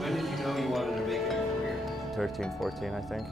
When did you know you wanted to make it a career? 13, 14, I think.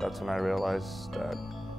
That's when I realized that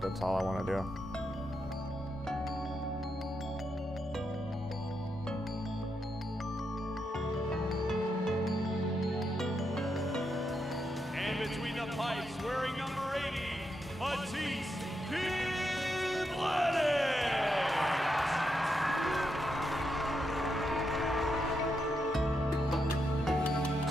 that's all I want to do.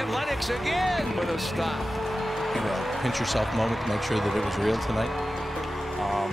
Kivlenieks again with a stop. you know, pinch yourself moment to make sure that it was real tonight? Um,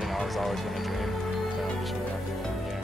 you know, I was always going to dream to just win every one game.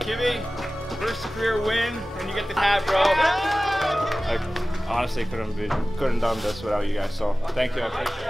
Kimmy, first career win, and you get the hat, bro. I honestly couldn't be couldn't done this without you guys. So thank you. I appreciate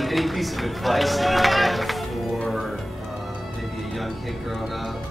it. Any any piece of advice that you have for uh, maybe a young kid growing up?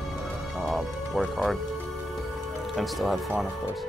Uh, work hard and still have fun, of course.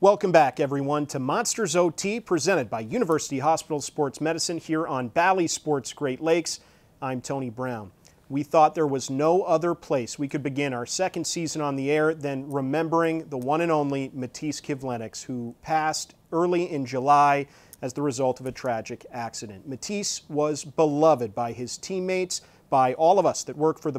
Welcome back, everyone, to Monsters OT, presented by University Hospital Sports Medicine here on Bally Sports Great Lakes. I'm Tony Brown. We thought there was no other place we could begin our second season on the air than remembering the one and only Matiss Kivlenieks, who passed early in July as the result of a tragic accident. Matiss was beloved by his teammates, by all of us that work for the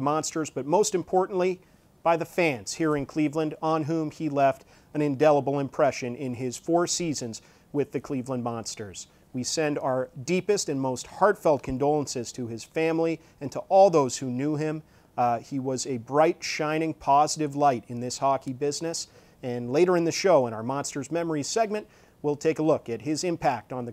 Monsters, but most importantly, by the fans here in Cleveland, on whom he left an indelible impression in his four seasons with the Cleveland Monsters. We send our deepest and most heartfelt condolences to his family and to all those who knew him. Uh, he was a bright, shining, positive light in this hockey business. And later in the show, in our Monsters Memories segment, we'll take a look at his impact on the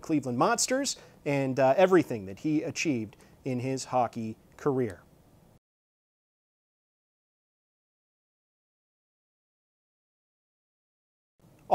Cleveland Monsters and uh, everything that he achieved in his hockey career.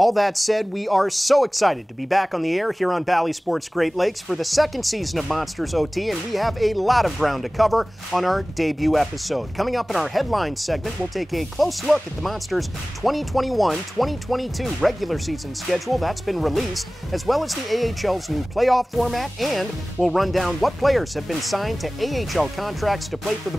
All that said, we are so excited to be back on the air here on Bally Sports Great Lakes for the second season of Monsters OT, and we have a lot of ground to cover on our debut episode. Coming up in our headline segment, we'll take a close look at the Monsters 2021-2022 regular season schedule that's been released, as well as the AHL's new playoff format, and we'll run down what players have been signed to AHL contracts to play for the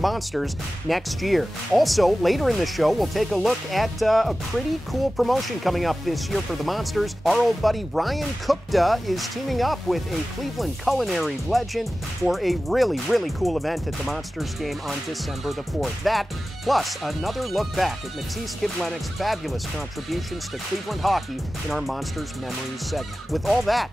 Monsters next year. Also, later in the show, we'll take a look at uh, a pretty cool promotion coming up this year for the Monsters. Our old buddy Ryan Cookda is teaming up with a Cleveland culinary legend for a really, really cool event at the Monsters game on December the 4th. That, plus another look back at Matiss Kivlenieks's fabulous contributions to Cleveland hockey in our Monsters Memories segment. With all that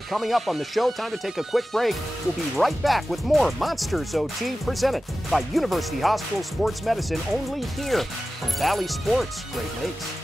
coming up on the show, time to take a quick break. We'll be right back with more Monsters OT presented by University Hospital Sports Medicine only here on Bally Sports Great Lakes.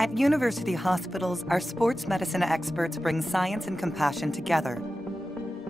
At university hospitals, our sports medicine experts bring science and compassion together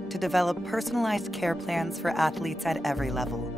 to develop personalized care plans for athletes at every level,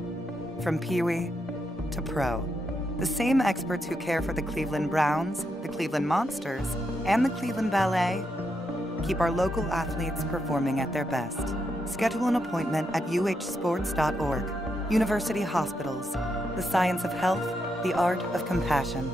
from Pee Wee to pro. The same experts who care for the Cleveland Browns, the Cleveland Monsters, and the Cleveland Ballet keep our local athletes performing at their best. Schedule an appointment at uhsports.org. University Hospitals, the science of health, the art of compassion.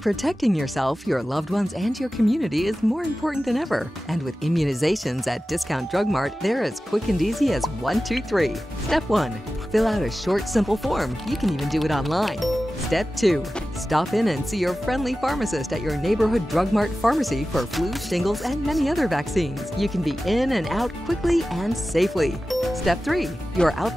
Protecting yourself, your loved ones, and your community is more important than ever. And with immunizations at Discount Drug Mart, they're as quick and easy as one, two, three. Step one, fill out a short, simple form. You can even do it online. Step two, stop in and see your friendly pharmacist at your neighborhood Drug Mart pharmacy for flu, shingles, and many other vaccines. You can be in and out quickly and safely. Step three, you're out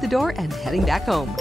the door and heading back home.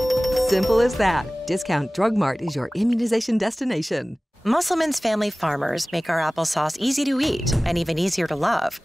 Simple as that. Discount Drug Mart is your immunization destination. Musselman's Family Farmers make our applesauce easy to eat and even easier to love.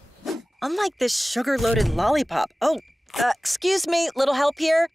Unlike this sugar loaded lollipop. Oh, uh, excuse me, little help here?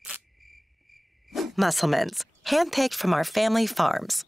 Musselman's, handpicked from our family farms.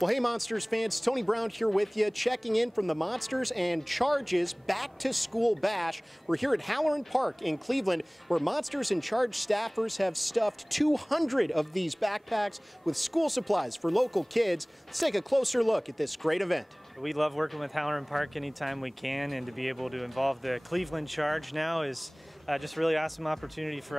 Well, hey, Monsters fans, Tony Brown here with you, checking in from the Monsters and Charges Back to School Bash. We're here at Halloran Park in Cleveland, where Monsters and Charge staffers have stuffed 200 of these backpacks with school supplies for local kids. Let's take a closer look at this great event. We love working with Halloran Park anytime we can, and to be able to involve the Cleveland Charge now is uh, just really awesome opportunity for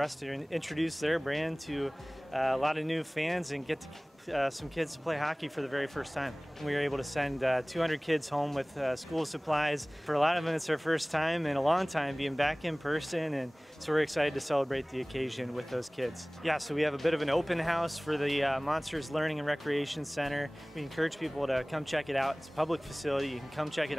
us to introduce their brand to uh, a lot of new fans and get to uh, some kids to play hockey for the very first time. We were able to send uh, 200 kids home with uh, school supplies. For a lot of them, it's their first time in a long time being back in person, and so we're excited to celebrate the occasion with those kids. Yeah, so we have a bit of an open house for the uh, Monsters Learning and Recreation Center. We encourage people to come check it out. It's a public facility. You can come check it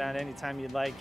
out anytime you'd like.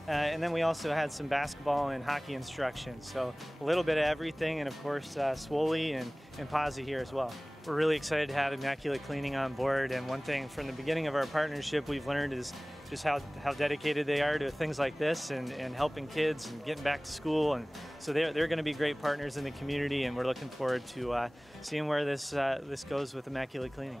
Uh, and then we also had some basketball and hockey instruction. So a little bit of everything, and of course, uh, Swoley and, and Pazzi here as well. We're really excited to have Immaculate Cleaning on board. And one thing from the beginning of our partnership we've learned is just how, how dedicated they are to things like this and, and helping kids and getting back to school. And so they're, they're going to be great partners in the community, and we're looking forward to uh, seeing where this, uh, this goes with Immaculate Cleaning.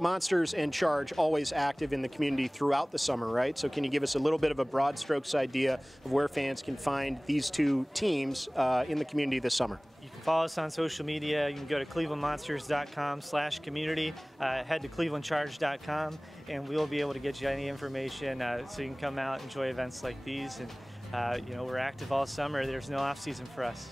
Monsters and Charge always active in the community throughout the summer, right? So can you give us a little bit of a broad strokes idea of where fans can find these two teams uh, in the community this summer? Follow us on social media. You can go to clevelandmonsters.com slash community. Uh, head to clevelandcharge.com and we'll be able to get you any information uh, so you can come out enjoy events like these. And uh, you know, we're active all summer. There's no off season for us.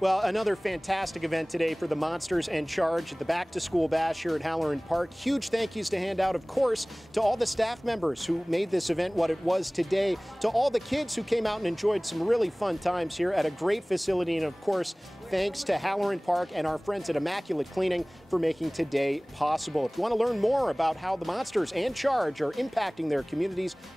Well, another fantastic event today for the Monsters and Charge at the Back to School Bash here at Halloran Park. Huge thank yous to hand out, of course, to all the staff members who made this event what it was today, to all the kids who came out and enjoyed some really fun times here at a great facility, and of course, thanks to Halloran Park and our friends at Immaculate Cleaning for making today possible. If you want to learn more about how the Monsters and Charge are impacting their communities,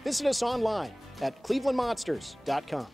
visit us online at clevelandmonsters.com.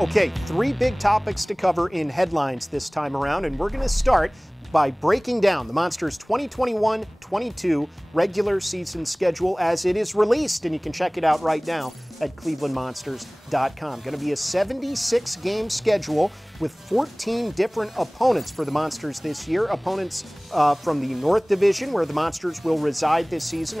Okay, three big topics to cover in headlines this time around, and we're going to start by breaking down the Monsters 2021 22 regular season schedule as it is released, and you can check it out right now at clevelandmonsters.com. Going to be a 76 game schedule with 14 different opponents for the Monsters this year. Opponents uh, from the North Division, where the Monsters will reside this season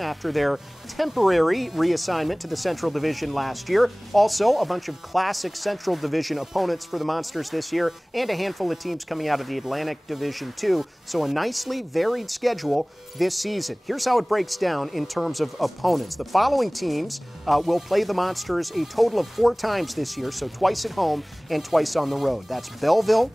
after their temporary reassignment to the Central Division last year. Also, a bunch of classic Central Division opponents for the Monsters this year, and a handful of teams coming out of the Atlantic Division, too. So, a nicely varied schedule this season. Here's how it breaks down in terms of opponents. The following teams uh, will play the Monsters a total of four times this year, so twice at home and twice on the road. That's Belleville,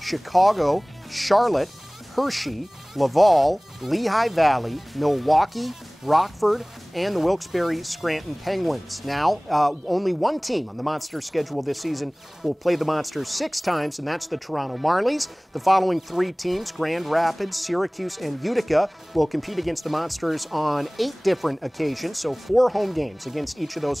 Chicago, Charlotte, Hershey, Laval, Lehigh Valley, Milwaukee, Rockford, and the Wilkes-Barre Scranton Penguins. Now, uh, only one team on the Monsters schedule this season will play the Monsters six times, and that's the Toronto Marlies. The following three teams, Grand Rapids, Syracuse, and Utica, will compete against the Monsters on eight different occasions, so four home games against each of those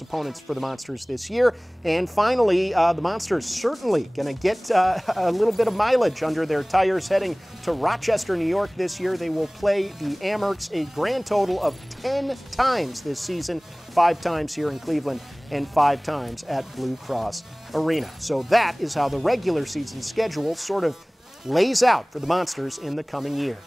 opponents for the Monsters this year. And finally, uh, the Monsters certainly going to get uh, a little bit of mileage under their tires heading to Rochester, New York this year. They will play the Amerks a grand total of 10 times this season, five times here in Cleveland and five times at Blue Cross Arena. So that is how the regular season schedule sort of lays out for the Monsters in the coming year.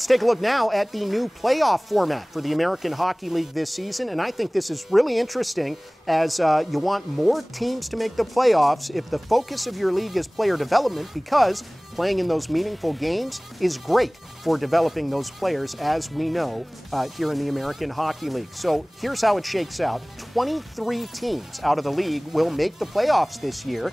Let's take a look now at the new playoff format for the American Hockey League this season. And I think this is really interesting as uh, you want more teams to make the playoffs if the focus of your league is player development because playing in those meaningful games is great for developing those players, as we know uh, here in the American Hockey League. So here's how it shakes out 23 teams out of the league will make the playoffs this year.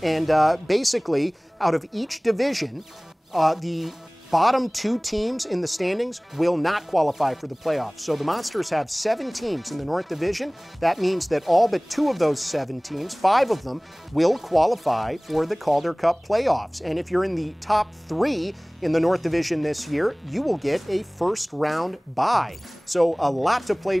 And uh, basically, out of each division, uh, the bottom two teams in the standings will not qualify for the playoffs. So the Monsters have seven teams in the North Division. That means that all but two of those seven teams, five of them, will qualify for the Calder Cup playoffs. And if you're in the top three in the North Division this year, you will get a first round bye. So a lot to play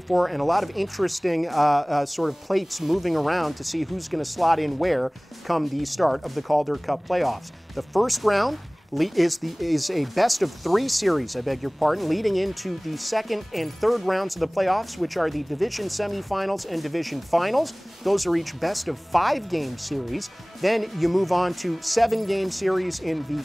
for and a lot of interesting uh, uh, sort of plates moving around to see who's going to slot in where come the start of the Calder Cup playoffs. The first round is the is a best of three series, I beg your pardon, leading into the second and third rounds of the playoffs, which are the division semifinals and division finals. Those are each best of five game series. Then you move on to seven game series in the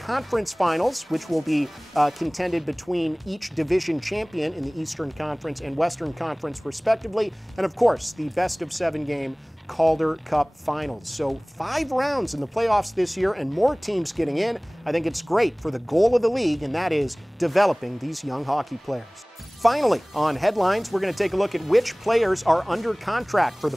conference finals, which will be uh, contended between each division champion in the Eastern Conference and Western Conference, respectively. And of course, the best of seven game Calder Cup Finals. So, five rounds in the playoffs this year and more teams getting in. I think it's great for the goal of the league, and that is developing these young hockey players. Finally, on headlines, we're going to take a look at which players are under contract for the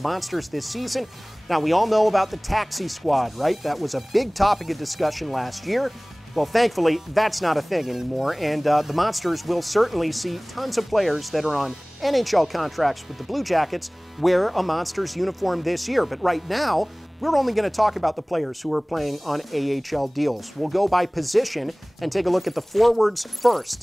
Monsters this season. Now, we all know about the taxi squad, right? That was a big topic of discussion last year. Well, thankfully, that's not a thing anymore, and uh, the Monsters will certainly see tons of players that are on NHL contracts with the Blue Jackets wear a Monsters uniform this year. But right now, we're only going to talk about the players who are playing on AHL deals. We'll go by position and take a look at the forwards first.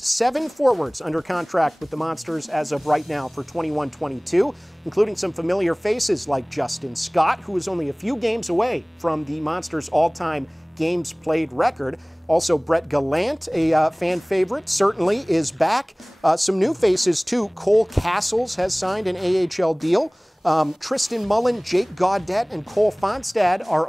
Seven forwards under contract with the Monsters as of right now for 21 22, including some familiar faces like Justin Scott, who is only a few games away from the Monsters' all time games played record. Also, Brett Gallant, a uh, fan favorite, certainly is back. Uh, some new faces, too. Cole Cassels has signed an AHL deal. Um, Tristan Mullen, Jake Gaudet, and Cole Fonstad are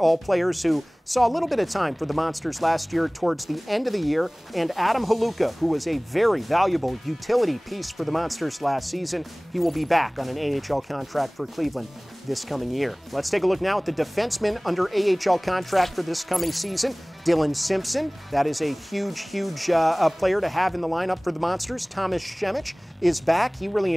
all players who saw a little bit of time for the Monsters last year towards the end of the year. And Adam Helewka, who was a very valuable utility piece for the Monsters last season, he will be back on an AHL contract for Cleveland this coming year. Let's take a look now at the defensemen under AHL contract for this coming season. Dillon Simpson, that is a huge, huge uh, player to have in the lineup for the Monsters. Thomas Schemitsch is back. He really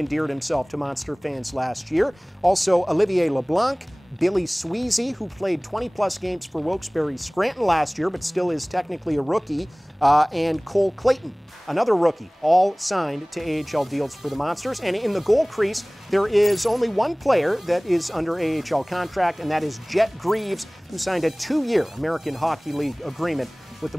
endeared himself to Monster fans last year. Also, Olivier LeBlanc, Billy Sweezy, who played 20 plus games for Wilkes-Barre Scranton last year, but still is technically a rookie, uh, and Cole Clayton, another rookie, all signed to AHL deals for the Monsters. And in the goal crease, there is only one player that is under AHL contract, and that is Jet Greaves, who signed a two year American Hockey League agreement with the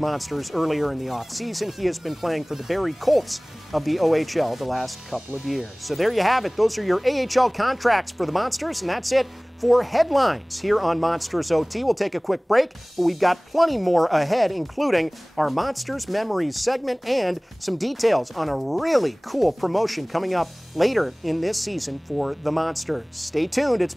Monsters earlier in the offseason. He has been playing for the Barrie Colts of the OHL the last couple of years. So there you have it. Those are your AHL contracts for the Monsters, and that's it for headlines here on Monsters OT. We'll take a quick break, but we've got plenty more ahead, including our Monsters Memories segment and some details on a really cool promotion coming up later in this season for the Monsters. Stay tuned. It's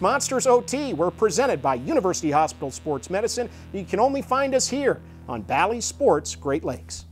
Monsters OT. We're presented by University Hospital Sports Medicine. You can only find us here on Bally Sports Great Lakes.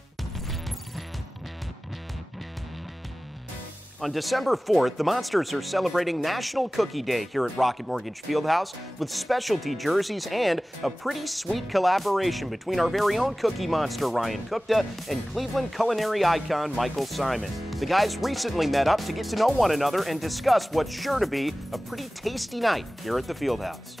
On December 4th, the Monsters are celebrating National Cookie Day here at Rocket Mortgage Fieldhouse with specialty jerseys and a pretty sweet collaboration between our very own Cookie Monster Ryan Cookta and Cleveland culinary icon Michael Symon. The guys recently met up to get to know one another and discuss what's sure to be a pretty tasty night here at the Fieldhouse.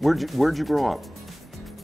Where'd you, where'd you grow up?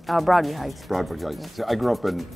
Uh, Broadview Heights. Broadview Heights. I grew up in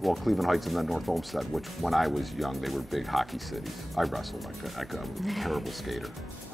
well, Cleveland Heights and then North Olmsted, which when I was young, they were big hockey cities. I wrestled, I could, I I'm a terrible skater.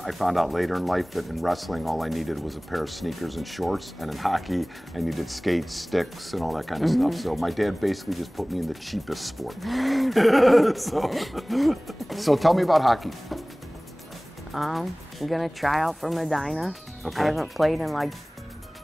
I found out later in life that in wrestling, all I needed was a pair of sneakers and shorts, and in hockey, I needed skates, sticks, and all that kind of mm -hmm. stuff. So my dad basically just put me in the cheapest sport. so, so tell me about hockey. Um, I'm gonna try out for Medina. Okay. I haven't played in like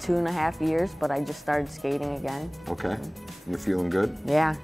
two and a half years, but I just started skating again. Okay. You're feeling good? Yeah.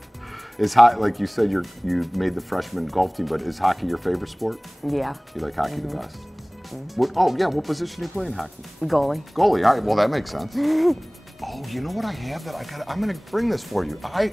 Is hot like you said? You you made the freshman golf team, but is hockey your favorite sport? Yeah. You like hockey mm -hmm. the best? Mm -hmm. What, oh yeah, what position do you play in hockey? Goalie. Goalie. All right. Well, that makes sense. oh, you know what I have that I got? I'm going to bring this for you. I.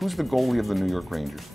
Who's the goalie of the New York Rangers?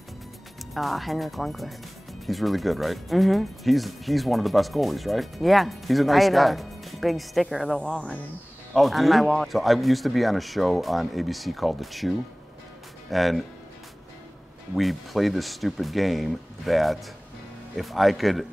Uh, Henrik Lundqvist. He's really good, right? Mm-hmm. He's he's one of the best goalies, right? Yeah. He's a nice I guy. A big sticker of the wall. I mean. Oh, on my wall. So I used to be on a show on ABC called The Chew, and we played this stupid game that if I could,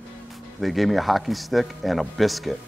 they gave me a hockey stick and a biscuit,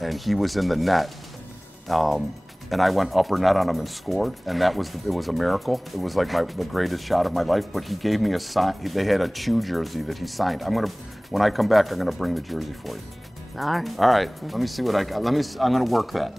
and he was in the net. Um, and I went upper net on him and scored, and that was the, it was a miracle. It was like my the greatest shot of my life. But he gave me a sign. They had a Chew jersey that he signed. I'm gonna when I come back, I'm gonna bring the jersey for you. All right. All right. Let me see what I got. Let me. I'm gonna work that.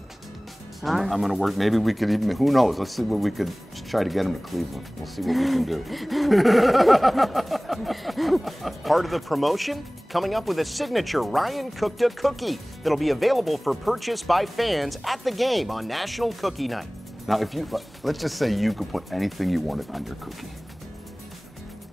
I'm, right. I'm going to work. Maybe we could even, who knows? Let's see what we could try to get him to Cleveland. We'll see what we can do. Part of the promotion? Coming up with a signature Ryan Cookta cookie that'll be available for purchase by fans at the game on National Cookie Night. Now, if you, let's just say you could put anything you wanted on your cookie.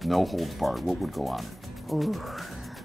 No holds barred. What would go on it? Ooh.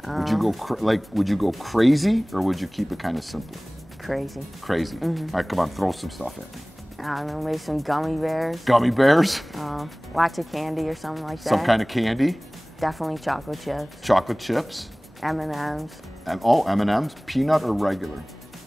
Um, would you go like? Would you go crazy, or would you keep it kind of simple? Crazy. Crazy. Mm -hmm. All right, come on, throw some stuff at me. I don't know, maybe some gummy bears. Gummy bears? Uh, lots of candy or something like that. Some kind of candy? Definitely chocolate chips. Chocolate chips? M&M's. And oh, M and M's, peanut or regular?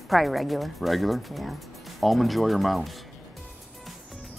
Probably regular. Regular. Yeah. Almond Joy or Mounds?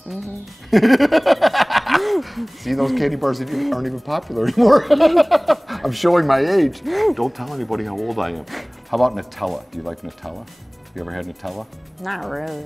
hmm See, those candy bars aren't even popular anymore. I'm showing my age. Don't tell anybody how old I am. How about Nutella? Do you like Nutella? You ever had Nutella? Not really.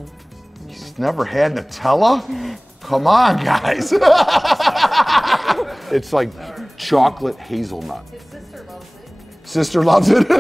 You've never had Nutella? Come on, guys. it's like chocolate hazelnut. His sister loves it. Sister loves it.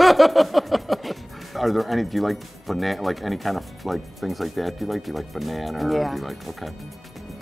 Are there any? Do you like banana? Like any kind of like things like that? Do you like? Do you like banana? Or Yeah. Do you like okay?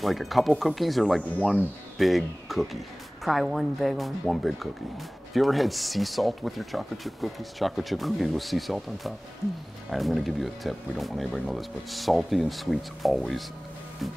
Like a couple cookies or like one big cookie? Probably one big one. One big cookie. Have you ever had sea salt with your chocolate chip cookies? Chocolate chip cookies with sea salt on top? All right, I'm going to give you a tip. We don't want anybody to know this, but salty and sweets always,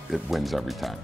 it wins every time.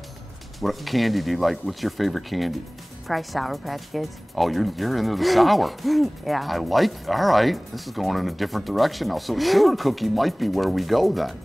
What candy do you like? What's your favorite candy? Probably Sour Patch Kids. Oh, you're, you're into the sour. Yeah. I like, all right, this is going in a different direction now. So sugar cookie might be where we go then.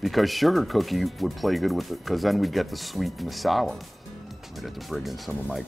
Because sugar cookie would play good with it, because then we'd get the sweet and the sour. I'd have to bring in some of my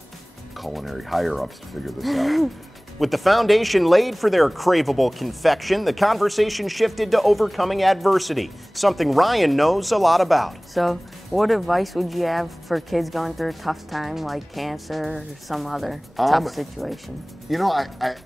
culinary higher ups to figure this out. With the foundation laid for their craveable confection, the conversation shifted to overcoming adversity, something Ryan knows a lot about. So, what advice would you have for kids going through a tough time like cancer or some other Um, tough situation? You know, I, I,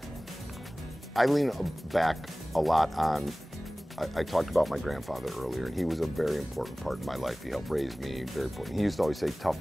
I lean back a lot on. I, I talked about my grandfather earlier, and he was a very important part of my life. He helped raise me, very important. He used to always say, "Tough,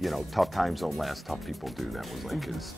you know, tough times don't last, tough people do." That was like his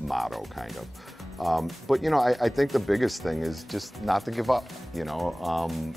motto, kind of. Um, but you know, I, I think the biggest thing is just not to give up. You know, um,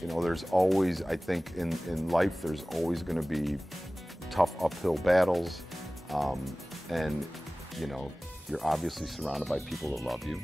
you know, there's always, I think, in in life, there's always going to be tough uphill battles, um, and you know, you're obviously surrounded by people that love you.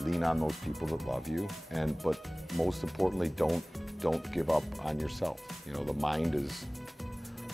Lean on those people that love you, and but most importantly, don't don't give up on yourself. You know, the mind is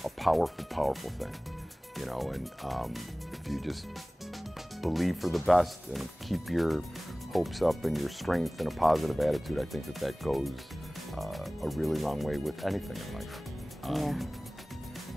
a powerful, powerful thing. You know, and um, if you just believe for the best and keep your hopes up and your strength and a positive attitude, I think that that goes uh, a really long way with anything in life. Um, Yeah.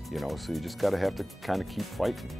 You know, so you just got to have to kind of keep fighting,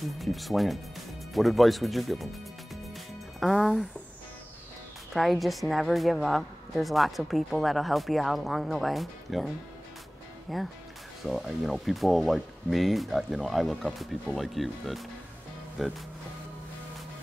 Mhm. keep swinging. What advice would you give them? Um, probably just never give up. There's lots of people that'll help you out along the way. Yep. and- yeah. So you know, people like me, you know, I look up to people like you that that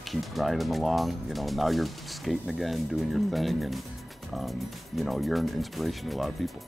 keep grinding along. You know, now you're skating again, doing your Mhm. thing, and um, you know, you're an inspiration to a lot of people.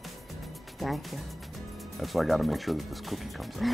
Thank you. That's why I got to make sure that this cookie comes out.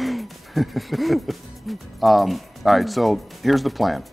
um, all right, so here's the plan.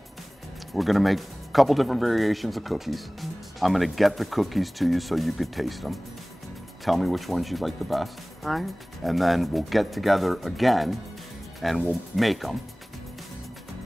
We're going to make couple different variations of cookies. I'm going to get the cookies to you so you could taste them. Tell me which ones you like the best. All right. And then we'll get together again and we'll make them.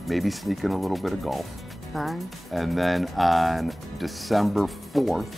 Maybe sneak in a little bit of golf. All right. And then on December 4th,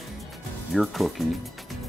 your cookie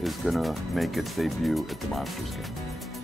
is going to make its debut at the Monsters game.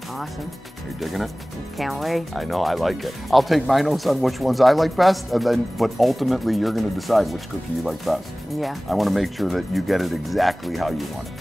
Awesome. Are you digging it? Can't wait. I know, I like it. I'll take my notes on which ones I like best, and then, but ultimately, you're going to decide which cookie you like best. Yeah. I want to make sure that you get it exactly how you want it.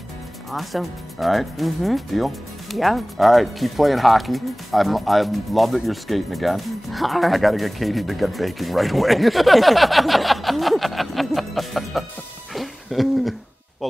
Awesome. All right? Mm-hmm. Deal? Yeah. All right, keep playing hockey. I'm, I love that you're skating again. All right. I got to get Katie to get baking right away.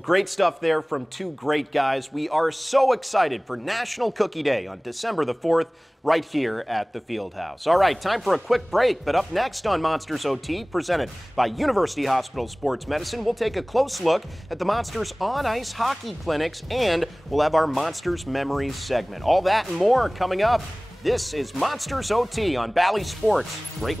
Great stuff there from two great guys. We are so excited for National Cookie Day on December the 4th, right here at the Field House. All right, time for a quick break, but up next on Monsters OT, presented by University Hospital Sports Medicine, we'll take a close look at the Monsters on ice hockey clinics, and we'll have our Monsters Memories segment. All that and more coming up. This is Monsters OT on Bally Sports, Great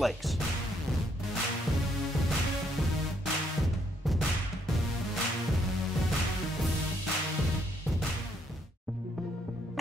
Lakes.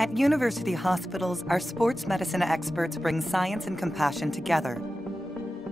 At university hospitals, our sports medicine experts bring science and compassion together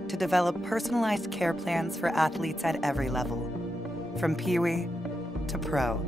to develop personalized care plans for athletes at every level, from Pee-wee to pro.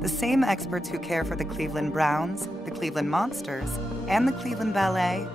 The same experts who care for the Cleveland Browns, the Cleveland Monsters, and the Cleveland Ballet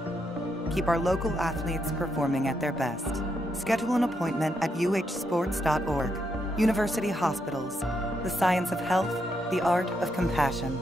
keep our local athletes performing at their best. Schedule an appointment at uhsports.org. University Hospitals, the science of health, the art of compassion.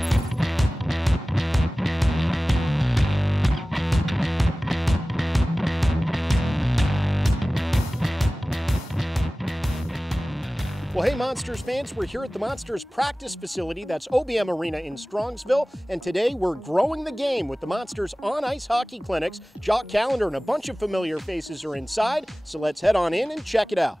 Monsters fans, we're here at the Monsters practice facility. That's OBM Arena in Strongsville. And today we're growing the game with the Monsters on ice hockey clinics. Jock Callander and a bunch of familiar faces are inside. So let's head on in and check it out.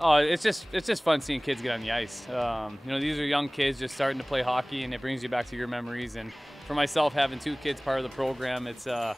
Oh, it's just it's just fun seeing kids get on the ice. Um, you know, these are young kids just starting to play hockey, and it brings you back to your memories. And for myself, having two kids part of the program, it's uh,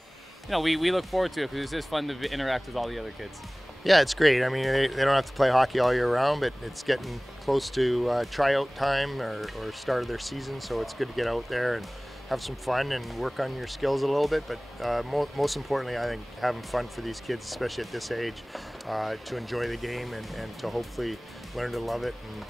you know, we, we look forward to it because it's just fun to interact with all the other kids. Yeah, it's great. I mean, they, they don't have to play hockey all year round, but it's getting close to uh, tryout time or, or start of their season, so it's good to get out there and have some fun and work on your skills a little bit. But uh, mo most importantly, I think having fun for these kids, especially at this age, uh, to enjoy the game and, and to hopefully learn to love it and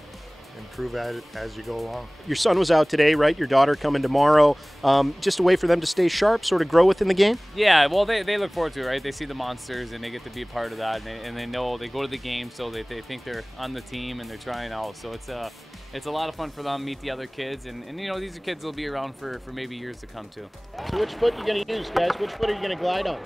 improve at it as you go along. Your son was out today, right? Your daughter coming tomorrow. Um, just a way for them to stay sharp, sort of grow within the game? Yeah, well, they, they look forward to it, right? They see the monsters and they get to be a part of that. And they, and they know they go to the game, so they, they think they're on the team and they're trying out. So it's a, it's a lot of fun for them, meet the other kids. And, and you know, these are kids will be around for, for maybe years to come, too. So which foot are you going to use, guys? Which foot are you going to glide on?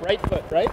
Right foot, right?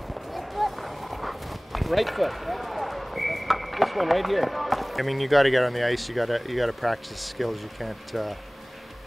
Right foot. This one right here. I mean, you got to get on the ice. You got to you got to practice skills. You can't uh,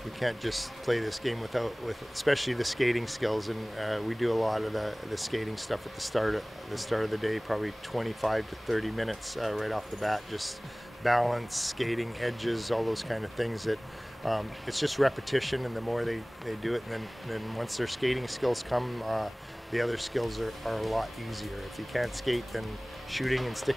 you can't just play this game without with especially the skating skills. And uh, we do a lot of the, the skating stuff at the start of the start of the day, probably 25 to 30 minutes uh, right off the bat. Just balance, skating, edges, all those kind of things that. Um, it's just repetition, and the more they, they do it, and then, then once their skating skills come, uh, the other skills are, are a lot easier. If you can't skate, then shooting and stick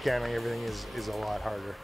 handling, everything is, is a lot harder.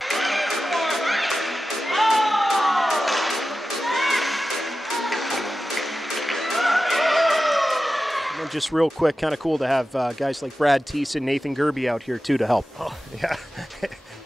Just real quick, kind of cool to have uh, guys like Brad Teese and Nathan Gerbe out here too to help. Oh yeah,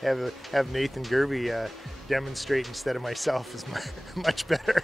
have have Nathan Gerbe uh, demonstrate instead of myself is much better.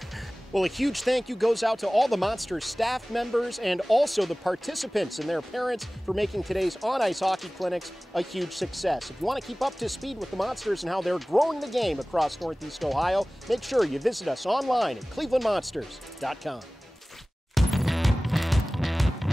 Well, a huge thank you goes out to all the Monsters staff members and also the participants and their parents for making today's on ice hockey clinics a huge success. If you want to keep up to speed with the Monsters and how they're growing the game across Northeast Ohio, make sure you visit us online at clevelandmonsters.com.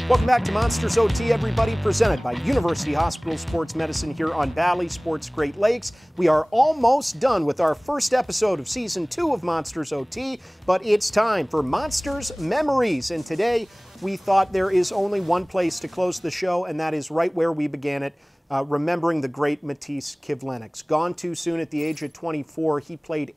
Welcome back to Monsters OT, everybody, presented by University Hospital Sports Medicine here on Bally Sports Great Lakes. We are almost done with our first episode of season two of Monsters OT, but it's time for Monsters Memories. And today we thought there is only one place to close the show, and that is right where we began it uh, remembering the great Matiss Kivlenieks. Gone too soon at the age of 24, he played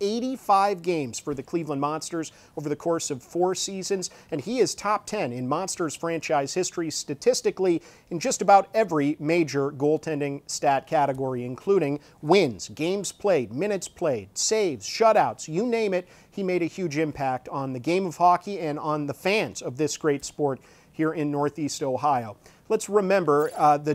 85 games for the Cleveland Monsters over the course of four seasons, and he is top 10 in Monsters franchise history statistically in just about every major goaltending stat category, including wins, games played, minutes played, saves, shutouts, you name it. He made a huge impact on the game of hockey and on the fans of this great sport here in Northeast Ohio let's remember uh, the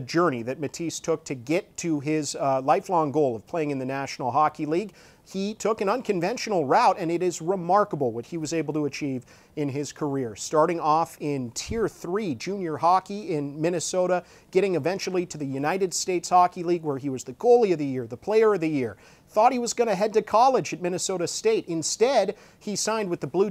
journey that Matiss took to get to his uh, lifelong goal of playing in the National Hockey League. He took an unconventional route, and it is remarkable what he was able to achieve in his career. Starting off in Tier 3 junior hockey in Minnesota, getting eventually to the United States Hockey League, where he was the goalie of the year, the player of the year, thought he was going to head to college at Minnesota State. Instead, he signed with the Blue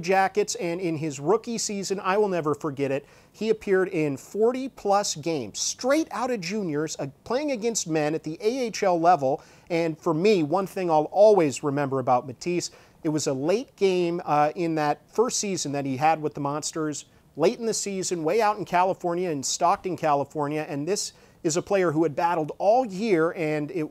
Jackets, and in his rookie season, I will never forget it, he appeared in 40 plus games, straight out of juniors, uh, playing against men at the AHL level. And for me, one thing I'll always remember about Matiss, it was a late game uh, in that first season that he had with the Monsters, late in the season, way out in California, in Stockton, California, and this is a player who had battled all year, and it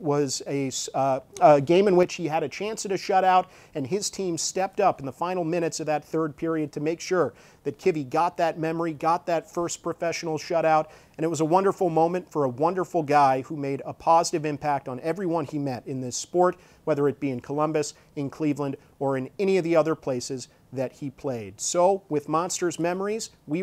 was a, uh, a, game in which he had a chance at a shutout, and his team stepped up in the final minutes of that third period to make sure that Kivy got that memory, got that first professional shutout, and it was a wonderful moment for a wonderful guy who made a positive impact on everyone he met in this sport, whether it be in Columbus, in Cleveland, or in any of the other places that he played. So, with Monsters Memories, we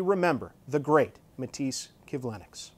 remember the great Matiss Kivlenieks.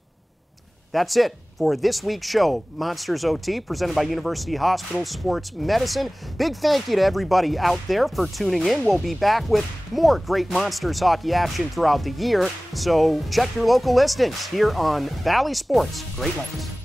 That's it for this week's show, Monsters OT, presented by University Hospital Sports Medicine. Big thank you to everybody out there for tuning in. We'll be back with more great Monsters hockey action throughout the year, so check your local listings here on Bally Sports Great Lakes.